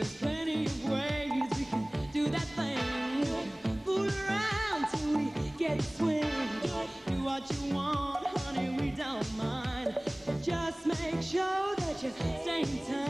There's plenty of ways we can do that thing. Fool around till we get swing. Do what you want, honey, we don't mind. Just make sure that you stay in time,